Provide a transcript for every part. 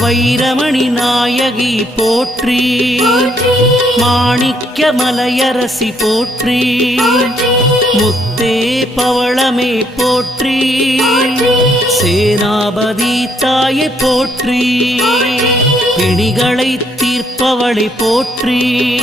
வைரமணி நாயகி போற்றி. மாணிக்க மலையரசி போற்றி. முத்தே பவளமே போற்றி. சேனாபதி தாயை போற்றி. பிணிகளை தீர்ப்பவளை போற்றி.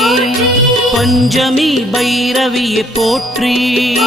பஞ்சமி பைரவியை போற்றி.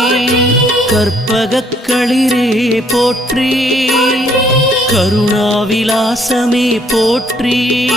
கற்பகக் களிரே போற்றி. கருணாவிலாசமே போற்றி.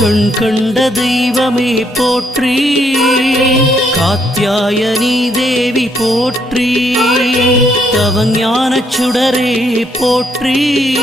கண் கண்ட தெய்வமே போற்றி. காத்தியாயனி தேவி போற்றி. தவஞான சுடரே போற்றி.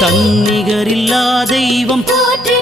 தன்னிகரில்லா தெய்வம் போற்றி